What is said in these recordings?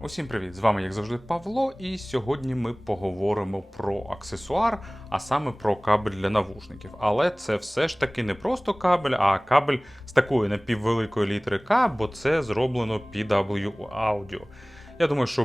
Усім привіт! З вами, як завжди, Павло, і сьогодні ми поговоримо про аксесуар, а саме про кабель для навушників. Але це все ж таки не просто кабель, а кабель з такої напіввеликої літери К, бо це зроблено PW Audio. Я думаю, що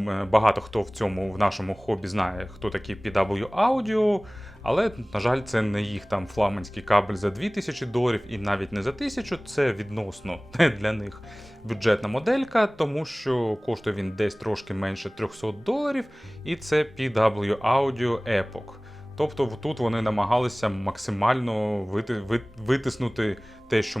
багато хто в цьому в нашому хобі знає, хто такі PW Audio, але, на жаль, це не їх там флагманський кабель за 2000 доларів і навіть не за 1000, це відносно для них бюджетна моделька, тому що коштує він десь трошки менше 300 доларів, і це PW Audio Epoch. Тобто тут вони намагалися максимально вити- ви- витиснути те, що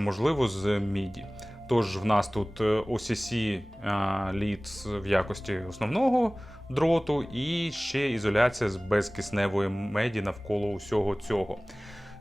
можливо з MIDI. Тож в нас тут е, OCC Leads в якості основного дроту, і ще ізоляція з безкисневої меді навколо усього цього.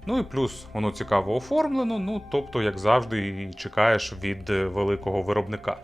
Ну і плюс воно цікаво оформлено, ну тобто, як завжди, і чекаєш від е, великого виробника.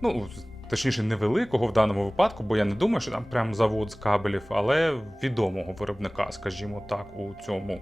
Ну, точніше, не великого в даному випадку, бо я не думаю, що там прям завод з кабелів, але відомого виробника, скажімо так, у цьому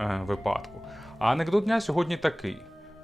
е, випадку. А анекдот дня сьогодні такий.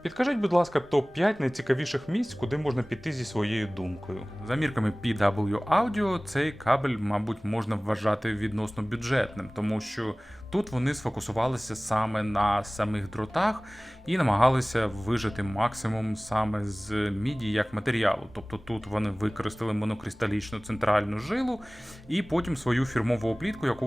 Підкажіть, будь ласка, топ-5 найцікавіших місць, куди можна піти зі своєю думкою. За мірками PW Audio цей кабель, мабуть, можна вважати відносно бюджетним, тому що тут вони сфокусувалися саме на самих дротах і намагалися вижити максимум саме з міді як матеріалу. Тобто тут вони використали монокристалічну центральну жилу і потім свою фірмову оплітку, яку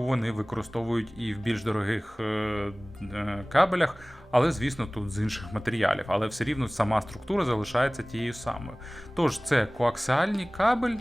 вони використовують і в більш дорогих е, е, кабелях. Але, звісно, тут з інших матеріалів, але все рівно сама структура залишається тією самою. Тож це коаксіальний кабель,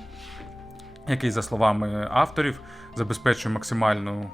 який, за словами авторів, забезпечує максимальну,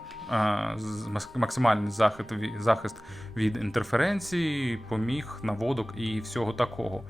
максимальний захист, захист від інтерференції, поміг, наводок і всього такого.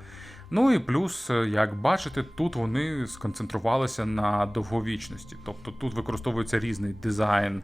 Ну і плюс, е, як бачите, тут вони сконцентрувалися на довговічності. Тобто тут використовується різний дизайн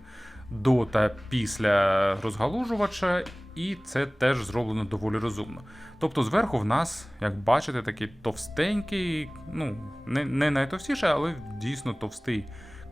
до та після розгалужувача, і це теж зроблено доволі розумно. Тобто зверху в нас, як бачите, такий товстенький, ну, не, не найтовстіший, але дійсно товстий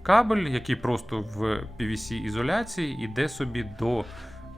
кабель, який просто в PVC-ізоляції іде собі до,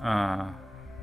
а,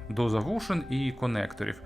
до завушин і конекторів.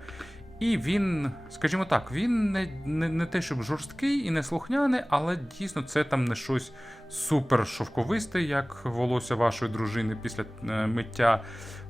І він, скажімо так, він не, не, не те, щоб жорсткий і не слухняний, але дійсно це там не щось супер шовковисте, як волосся вашої дружини після е, миття.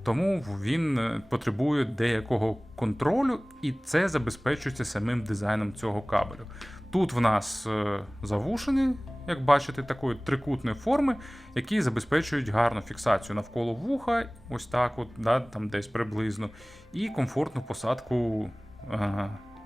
Тому він е, потребує деякого контролю, і це забезпечується самим дизайном цього кабелю. Тут в нас е, завушини, як бачите, такої трикутної форми, які забезпечують гарну фіксацію навколо вуха, ось так, от, да, там десь приблизно, і комфортну посадку е,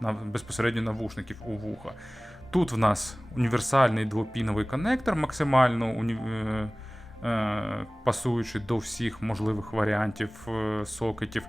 на, безпосередньо навушників у вуха. Тут в нас універсальний двопіновий коннектор, максимально уні... е, е, до всіх можливих варіантів е, сокетів.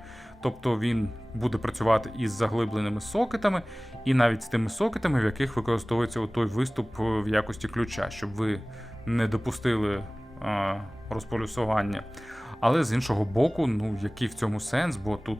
Тобто він буде працювати із заглибленими сокетами, і навіть з тими сокетами, в яких використовується той виступ е, в якості ключа, щоб ви не допустили розполюсування. Але з іншого боку, ну який в цьому сенс, бо тут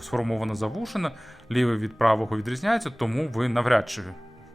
сформована завушина, лівий від правого відрізняється, тому ви навряд чи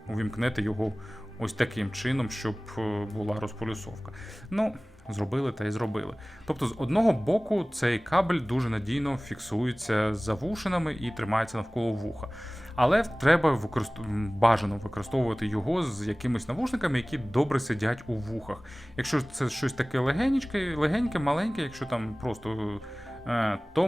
увімкнете його ось таким чином, щоб е, була розполюсовка. Ну, зробили та й зробили. Тобто, з одного боку, цей кабель дуже надійно фіксується завушинами і тримається навколо вуха. Але треба використ... бажано використовувати його з якимись навушниками, які добре сидять у вухах. Якщо це щось таке легенечке, легеньке, маленьке, якщо там просто, е, то,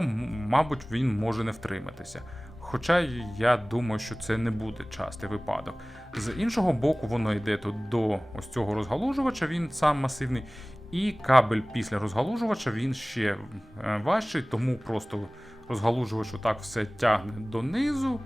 мабуть, він може не втриматися. Хоча я думаю, що це не буде частий випадок. З іншого боку, воно йде тут до ось цього розгалужувача, він сам масивний, і кабель після розгалужувача він ще е, важчий, тому просто розгалужувач отак все тягне донизу,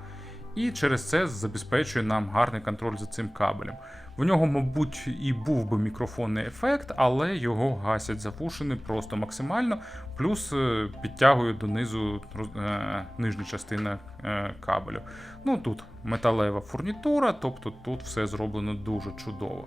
і через це забезпечує нам гарний контроль за цим кабелем. В нього, мабуть, і був би мікрофонний ефект, але його гасять завушини просто максимально, плюс е, підтягує донизу е, нижня частина е, кабелю. Ну тут металева фурнітура, тобто тут все зроблено дуже чудово.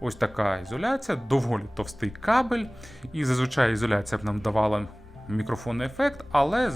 Ось така ізоляція, доволі товстий кабель, і зазвичай ізоляція б нам давала мікрофонний ефект, але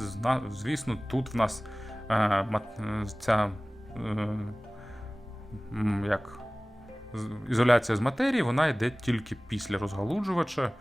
звісно, тут в нас е, ця е, як ізоляція з матерії, вона йде тільки після розгалуджувача,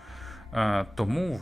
е, тому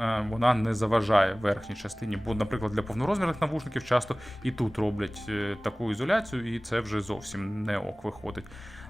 е, вона не заважає верхній частині. Бо, наприклад, для повнорозмірних навушників часто і тут роблять е, таку ізоляцію, і це вже зовсім не ок виходить.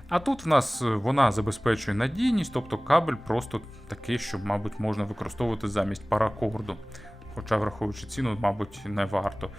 А тут в нас вона забезпечує надійність, тобто кабель просто такий, що, мабуть, можна використовувати замість паракорду. Хоча, враховуючи ціну, мабуть, не варто.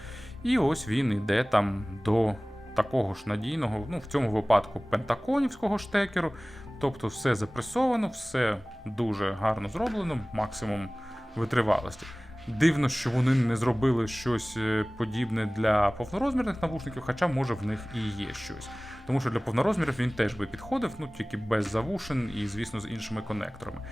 І ось він йде там до такого ж надійного, ну в цьому випадку пентаконівського штекеру. Тобто все запресовано, все дуже гарно зроблено, максимум витривалості. Дивно, що вони не зробили щось е, подібне для повнорозмірних навушників, хоча може в них і є щось. Тому що для повнорозмірів він теж би підходив, ну тільки без завушин і, звісно, з іншими конекторами.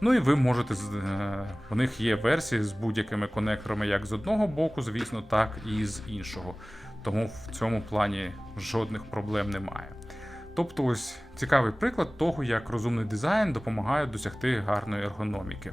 Ну і ви можете е, в них є версії з будь-якими конекторами, як з одного боку, звісно, так і з іншого. Тому в цьому плані жодних проблем немає. Тобто, ось цікавий приклад того, як розумний дизайн допомагає досягти гарної ергономіки.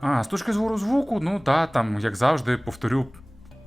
А, з точки зору звуку, ну та там, як завжди, повторю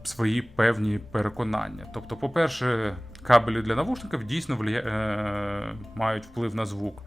свої певні переконання. Тобто, по-перше, кабелі для навушників дійсно влия... е... мають вплив на звук.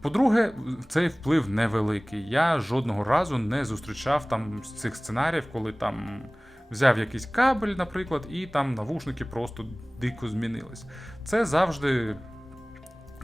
По-друге, цей вплив невеликий. Я жодного разу не зустрічав там цих сценаріїв, коли там взяв якийсь кабель, наприклад, і там навушники просто дико змінились. Це завжди.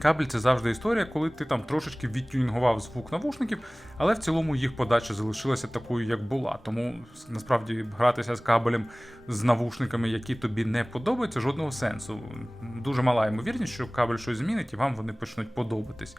Кабель це завжди історія, коли ти там трошечки відтюнінгував звук навушників, але в цілому їх подача залишилася такою, як була. Тому насправді гратися з кабелем з навушниками, які тобі не подобаються, жодного сенсу. Дуже мала ймовірність, що кабель щось змінить і вам вони почнуть подобатись.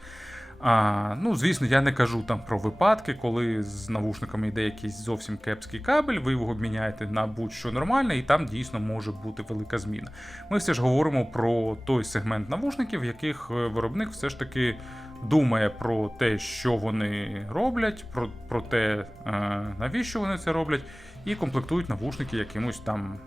А, ну, звісно, я не кажу там про випадки, коли з навушниками йде якийсь зовсім кепський кабель, ви його міняєте на будь-що нормальне, і там дійсно може бути велика зміна. Ми все ж говоримо про той сегмент навушників, в яких е, виробник все ж таки думає про те, що вони роблять, про, про те, е, навіщо вони це роблять, і комплектують навушники якимось там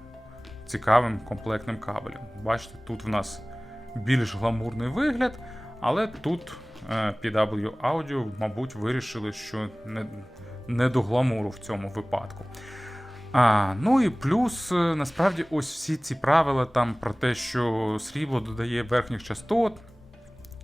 цікавим комплектним кабелем. Бачите, тут в нас більш гламурний вигляд, але тут е, PW Audio, мабуть, вирішили, що не, не до гламуру в цьому випадку. А, ну і плюс, е, насправді, ось всі ці правила там про те, що срібло додає верхніх частот,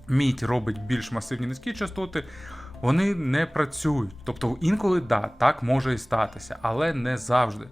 мідь робить більш масивні низькі частоти, вони не працюють. Тобто інколи да, так може і статися, але не завжди.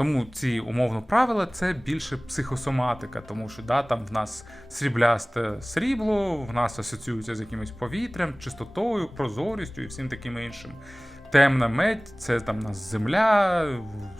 Тому ці умовно правила це більше психосоматика, тому що да, там в нас сріблясте срібло, в нас асоціюється з якимось повітрям, чистотою, прозорістю і всім таким іншим. Темна медь це там в нас земля,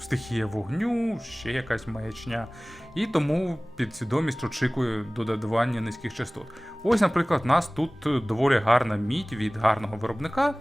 стихія вогню, ще якась маячня. І тому підсвідомість очікує додавання низьких частот. Ось, наприклад, у нас тут доволі гарна мідь від гарного виробника.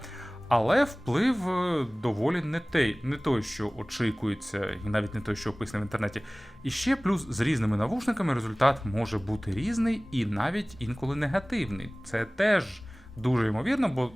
Але вплив е, доволі не той, не той, що очікується, і навіть не той, що описаний в інтернеті. І ще плюс з різними навушниками результат може бути різний і навіть інколи негативний. Це теж дуже ймовірно, бо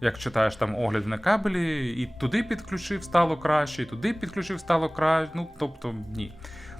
як читаєш там огляди на кабелі, і туди підключив стало краще, і туди підключив стало краще. Ну тобто ні.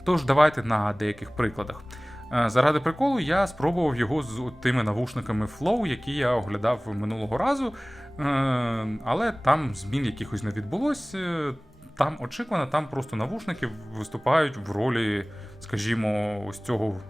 Тож давайте на деяких прикладах. Е, Заради приколу я спробував його з тими навушниками Flow, які я оглядав минулого разу. Е, Але там змін якихось не відбулось. Е, Там очікувано, там просто навушники виступають в ролі, скажімо, ось цього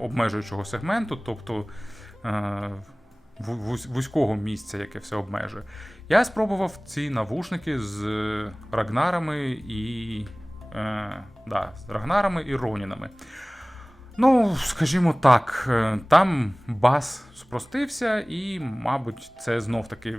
обмежуючого сегменту, тобто ву- вузь- вузького місця, яке все обмежує. Я спробував ці навушники з Рагнарами і. Да, з Рагнарами і Ронінами. Ну, скажімо так, е, там бас спростився, і, мабуть, це знов таки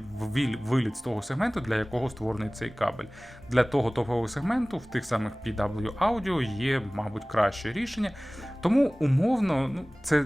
виліт з того сегменту, для якого створений цей кабель. Для того топового сегменту в тих самих PW Audio є, мабуть, краще рішення. Тому умовно, ну, це,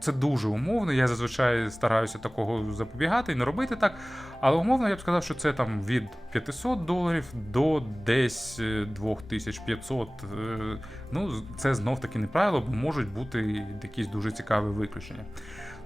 це дуже умовно. Я зазвичай стараюся такого запобігати і не робити так. Але умовно я б сказав, що це там від 500 доларів до десь е, 2500. е, Ну, це знов таки неправило, бо можуть бути якісь дуже цікаві виключення.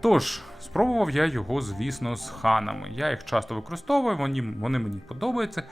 Тож, спробував я його, звісно, з ханами. Я їх часто використовую, вони, вони мені подобаються.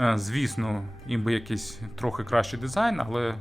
Е, Звісно, їм би якийсь трохи кращий дизайн, але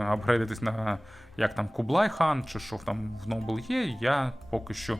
апгрейдитись на як там Кублай хан чи що там в Noble є, я поки що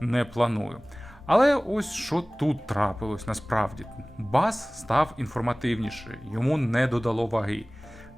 не планую. Але ось що тут трапилось насправді. Бас став інформативніше, йому не додало ваги.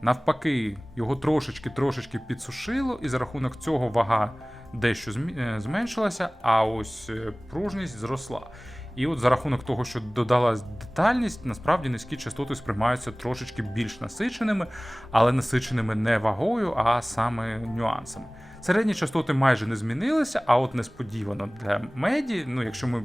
Навпаки, його трошечки-трошечки підсушило, і за рахунок цього вага дещо е, зменшилася, а ось е, пружність зросла. І от за рахунок того, що додалась детальність, насправді низькі частоти сприймаються трошечки більш насиченими, але насиченими не вагою, а саме нюансами. Середні частоти майже не змінилися, а от несподівано для меді, ну якщо ми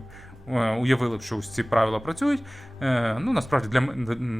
е, уявили б, що ось ці правила працюють, е, ну насправді для,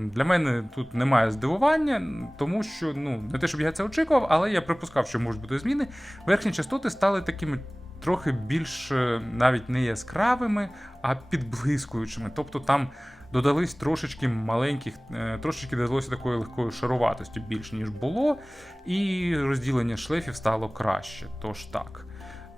для мене тут немає здивування, тому що ну не те, щоб я це очікував, але я припускав, що можуть бути зміни. Верхні частоти стали такими трохи більш навіть не яскравими, а підблискуючими. Тобто там додались трошечки маленьких, е, трошечки додалося такої легкої шаруватості більш ніж було, і розділення шлейфів стало краще. Тож так.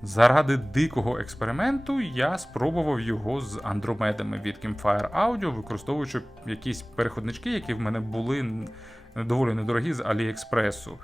Заради дикого експерименту я спробував його з андромедами від Campfire Audio, використовуючи якісь переходнички, які в мене були доволі недорогі з Аліекспресу.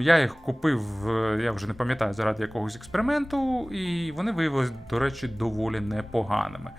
Я їх купив, е, я вже не пам'ятаю, заради якогось експерименту, і вони виявилися, до речі, доволі непоганими.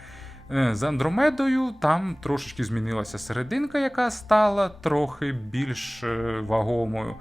Е, З Андромедою там трошечки змінилася серединка, яка стала трохи більш е, вагомою.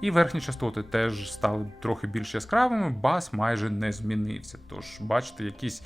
І верхні частоти теж стали трохи більш яскравими, бас майже не змінився. Тож, бачите, якісь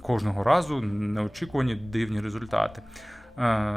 кожного разу неочікувані дивні результати.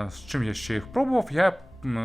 З чим я ще їх пробував? Я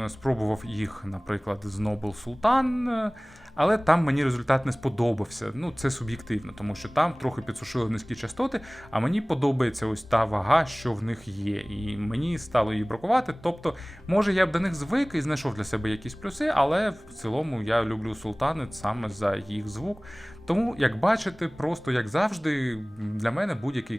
спробував їх, наприклад, з Нобл Sultan, е, але там мені результат не сподобався. Ну, це суб'єктивно, тому що там трохи підсушили низькі частоти, а мені подобається ось та вага, що в них є. І мені стало її бракувати. Тобто, може, я б до них звик і знайшов для себе якісь плюси, але в цілому я люблю султани саме за їх звук. Тому, як бачите, просто як завжди, для мене будь-який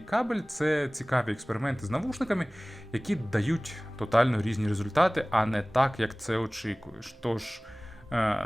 кабель це цікаві експерименти з навушниками, які дають тотально різні результати, а не так, як це очікуєш. Тож,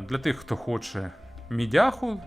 для тих, хто хоче мідяху,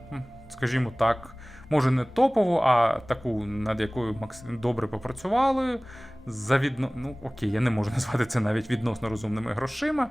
скажімо так, може не топову, а таку, над якою добре попрацювали. За відно... Ну, окей, я не можу назвати це навіть відносно розумними грошима,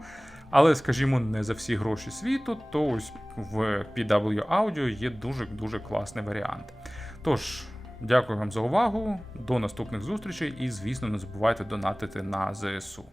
але, скажімо, не за всі гроші світу, то ось в PW Audio є дуже-дуже класний варіант. Тож, дякую вам за увагу, до наступних зустрічей і, звісно, не забувайте донатити на ЗСУ.